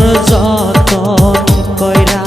যতন কইরা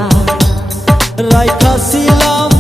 রাইখাছিলাম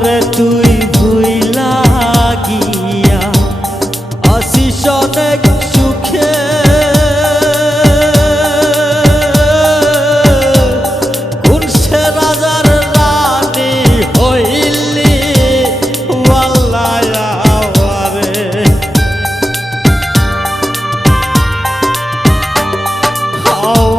আমারে তুই ভুইলা গিয়া আসিস অনেক সুখে।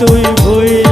তুই ভুইলা